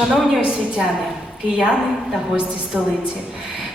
Шановні освітяни, кияни та гості столиці,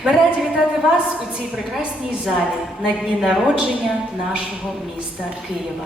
ми раді вітати вас у цій прекрасній залі на дні народження нашого міста Києва.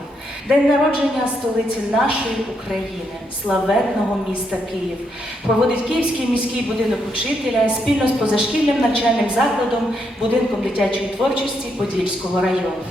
День народження столиці нашої України, славетного міста Київ, проводить Київський міський будинок учителя спільно з позашкільним навчальним закладом, будинком дитячої творчості Подільського району.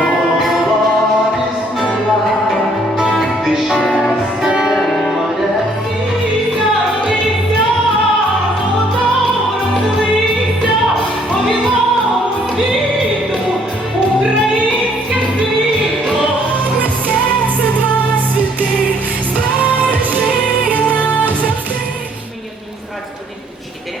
Імені адміністрації будинку вчителя,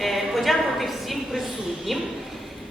е, подякувати всім присутнім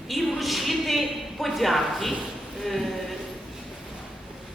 і вручити подяки е,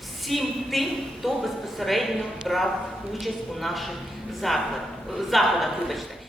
всім тим, хто безпосередньо брав участь у наших заходах. Вибачте.